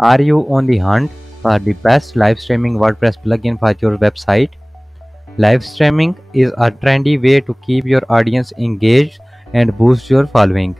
Are you on the hunt for the best live streaming WordPress plugin for your website? Live streaming is a trendy way to keep your audience engaged and boost your following.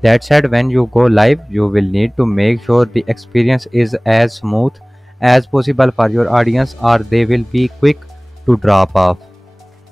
That said, when you go live, you will need to make sure the experience is as smooth as possible for your audience or they will be quick to drop off.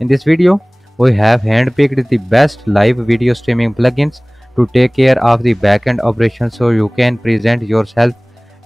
In this video, we have handpicked the best live video streaming plugins to take care of the backend operations so you can present yourself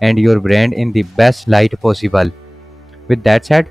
and your brand in the best light possible. With that said,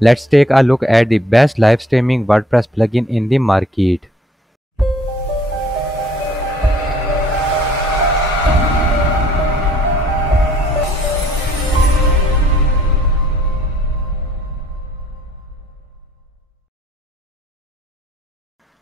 let's take a look at the best live streaming WordPress plugin in the market.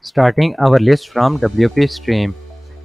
Starting our list from WP Stream.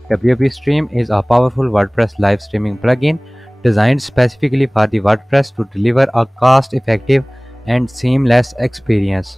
WP Stream is a powerful WordPress live streaming plugin designed specifically for the WordPress to deliver a cost-effective and seamless experience.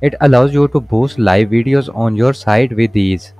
It allows you to boost live videos on your site with ease.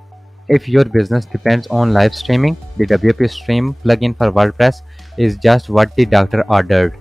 If your business depends on live streaming, the WP Stream plugin for WordPress is just what the doctor ordered.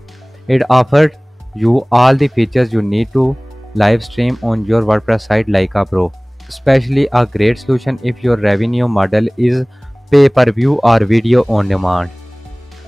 It offers you all the features you need to live stream on your WordPress site like a pro especially a great solution if your revenue model is pay-per-view or video on demand.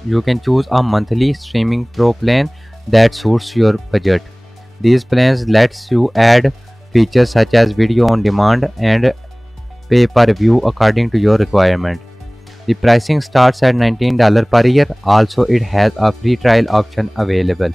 You can choose a monthly streaming pro plan that suits your budget. These plans lets you add features such as video on demand and pay-per-view according to your requirement. The pricing starts at $19 per year. Also, it has a free trial option available.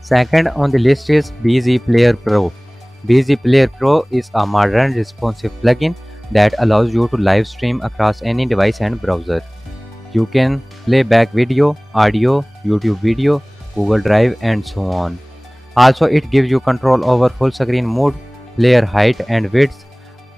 Second on the list is BZ Player Pro. BZ Player Pro is a modern responsive plugin that allows you to live stream across any device and browser. You can play back video, audio, YouTube video, Google Drive and so on. Also it gives you control over full screen mode, player height and width,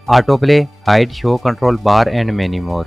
autoplay, hide, show control bar and many more.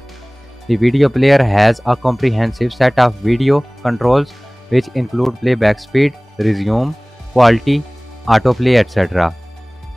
The video player has a comprehensive set of video controls which include playback speed, resume, quality, autoplay etc.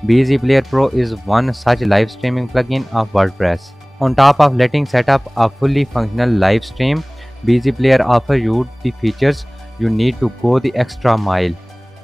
BZ Player Pro is one such live streaming plugin of WordPress. On top of letting set up a fully functional live stream, BZ Player offers you the features you need to go the extra mile.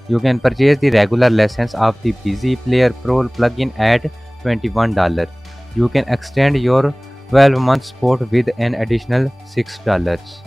You can purchase the regular license of the BZ Player Pro plugin at $21. You can extend your 12 month support with an additional $6.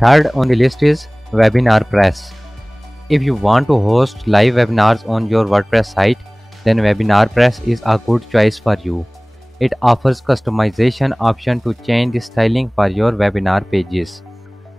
Third on the list is Webinar Press. If you want to host live webinars on your WordPress site, then WebinarPress is a good choice for you. It offers customization option to change the styling for your webinar pages.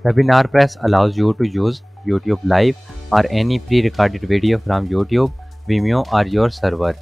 WebinarPress allows you to use YouTube Live or any pre-recorded video from YouTube, Vimeo or your server.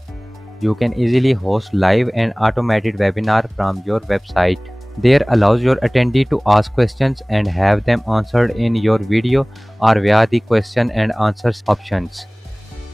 You can easily host live and automated webinar from your website. There allows your attendee to ask questions and have them answered in your video or via the question and answers options.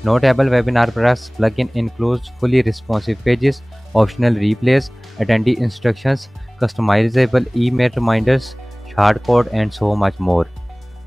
Notable Webinar Press plugin includes fully responsive pages, optional replays, attendee instructions, customizable email reminders, shortcode and so much more.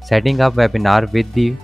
Setting up webinar with the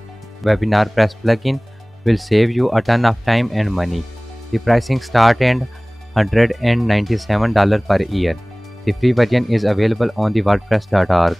Webinar Press plugin will save you a ton of time and money. The pricing start at $197 per year. The free version is available on the wordpress.org.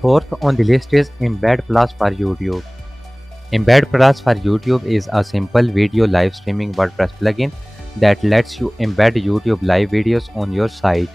Fourth on the list is Embed Plus for YouTube. Embed Plus for YouTube is a simple video live streaming WordPress plugin that lets you embed YouTube live videos on your site.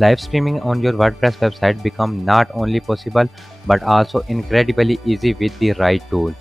Live streaming on your WordPress website become not only possible but also incredibly easy with the right tool.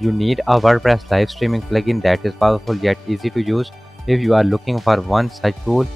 You need a WordPress live streaming plugin that is powerful yet easy to use. If you are looking for one such tool,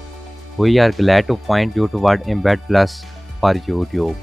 we are glad to point you toward Embed Plus for YouTube.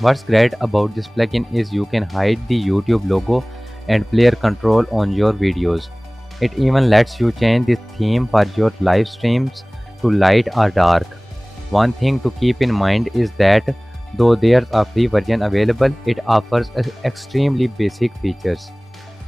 What's great about this plugin is you can hide the YouTube logo and player control on your videos. It even lets you change the theme for your live streams to light or dark. One thing to keep in mind is that though there's a free version available, it offers extremely basic features.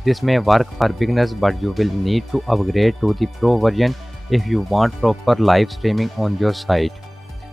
This may work for beginners but you will need to upgrade to the pro version if you want proper live streaming on your site.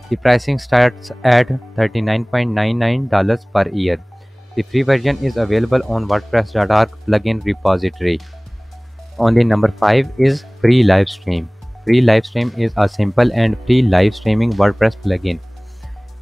The pricing starts at $39.99 per year. The free version is available on WordPress.org plugin repository. On the number 5 is Free Livestream. Free Livestream is a simple and free live streaming WordPress plugin.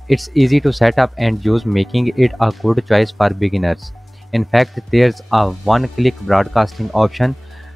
It's easy to set up and use making it a good choice for beginners. In fact, there's a one-click broadcasting option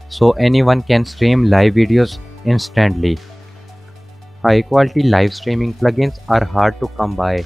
so anyone can stream live videos instantly. High quality live streaming plugins are hard to come by.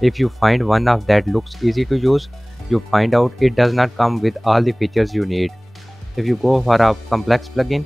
If you find one of that looks easy to use, you find out it does not come with all the features you need. If you go for a complex plugin,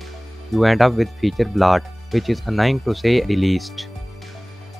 you end up with feature bloat, which is annoying to say the least.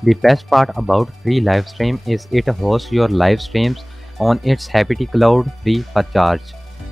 The best part about free livestream is it hosts your live streams on its Hapity Cloud free for charge.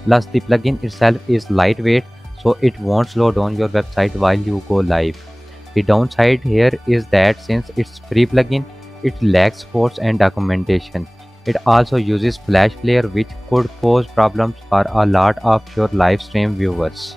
Plus the plugin itself is lightweight so it won't slow down your website while you go live. The downside here is that since it's free plugin, it lacks force and documentation. It also uses Flash Player which could pose problems for a lot of your live stream viewers.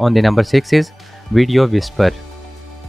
On the number 6 is Video Whisper.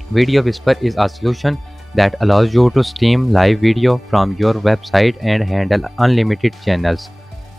Video Whisper is a solution that allows you to stream live video from your website and handle unlimited channels.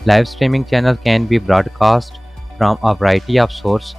Live streaming channels can be broadcast from a variety of sources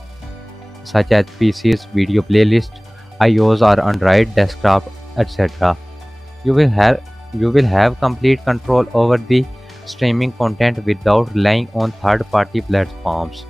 such as PCs, video playlist, iOS or Android desktop, etc. You will have you will have complete control over the streaming content without relying on third-party platforms.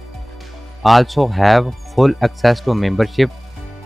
Also have full access to membership,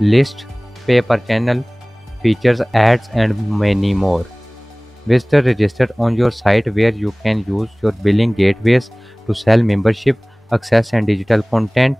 list, pay per channel, features, ads and many more. Visit registered on your site where you can use your billing gateways to sell membership, access and digital content.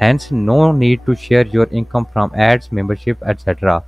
Hence no need to share your income from ads, membership, etc.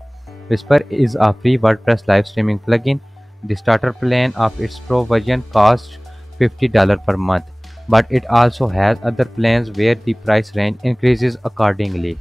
Whisper is a free WordPress live streaming plugin. The starter plan of its pro version costs $50 per month, but it also has other plans where the price range increases accordingly.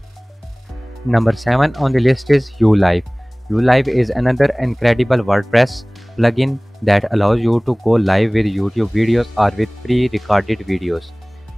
Number 7 on the list is YouLive. YouLive is another incredible WordPress plugin that allows you to go live with YouTube videos or with pre-recorded videos.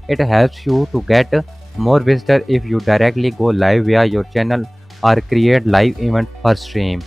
It helps you to get more visitors if you directly go live via your channel or create live event per stream.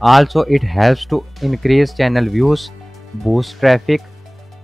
Also, it helps to increase channel views, boost traffic,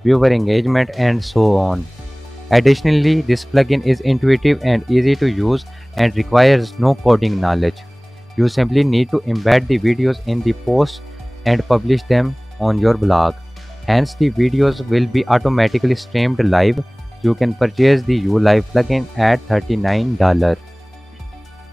viewer engagement and so on. Additionally, this plugin is intuitive and easy to use and requires no coding knowledge. You simply need to embed the videos in the post and publish them on your blog. Hence, the videos will be automatically streamed live. You can purchase the YouLive plugin at $39.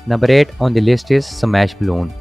Number 8 on the list is Smash Balloon.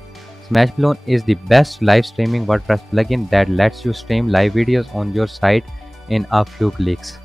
Smashballoon is the best live streaming WordPress plugin that lets you stream live videos on your site in a few clicks.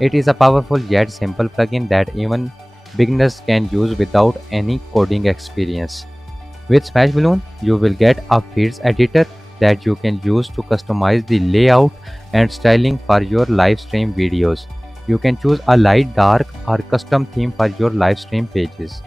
It is a powerful yet simple plugin that even beginners can use without any coding experience. With Smash Balloon, you will get a feeds editor that you can use to customize the layout and styling for your live stream videos. You can choose a light, dark or custom theme for your live stream pages.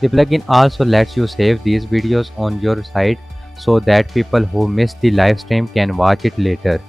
The plugin also lets you save these videos on your site so that people who miss the live stream can watch it later.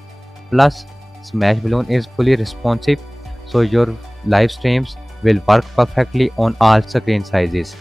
Plus, Smash Balloon is fully responsive so your live streams will work perfectly on all screen sizes.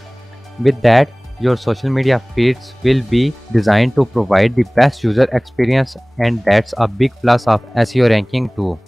With that, your social media feeds will be designed to provide the best user experience and that's a big plus of SEO ranking too.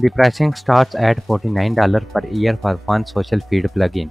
The pricing starts at $49 per year for one social feed plugin.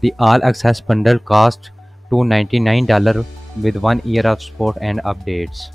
The All Access bundle costs $299 with one year of support and updates.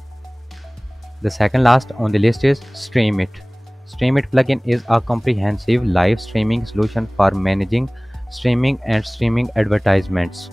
The second last on the list is Streamit. Streamit plugin is a comprehensive live streaming solution for managing streaming and streaming advertisements.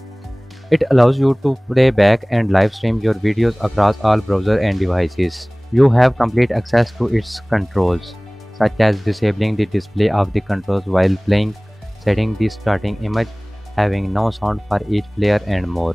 It allows you to play back and live stream your videos across all browser and devices. You have complete access to its controls, such as disabling the display of the controls while playing, setting the starting image, having no sound for each player and more.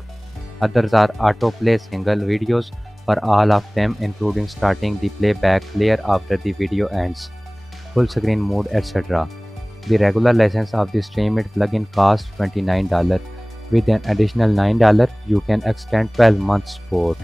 Others are autoplay single videos for all of them including starting the playback player after the video ends, full screen mode etc. The regular license of the Streamit plugin costs $29. With an additional $9, you can extend 12 months support.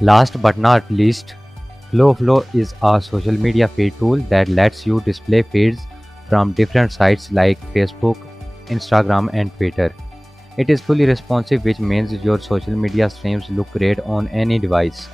Last but not least, FlowFlow is a social media feed tool that lets you display feeds from different sites like Facebook, Instagram and Twitter. It is fully responsive which means your social media streams look great on any device.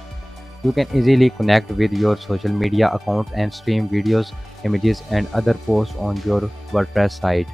You can easily connect with your social media accounts and stream videos, images and other posts on your WordPress site.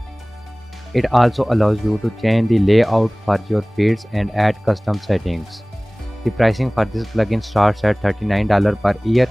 It also allows you to change the layout for your feeds and add custom settings. The pricing for this plugin starts at $39 per year.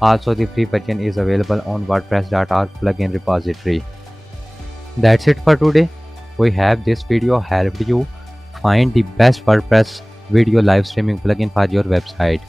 Also, the free version is available on WordPress.org plugin repository. That's it for today. We have this video helped you find the best WordPress video live streaming plugin for your website.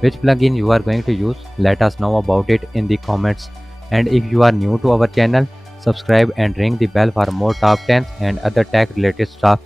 Which plugin you are going to use? Let us know about it in the comments. And if you are new to our channel, subscribe and ring the bell for more top 10s and other tech related stuff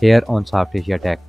here on Soft Tech.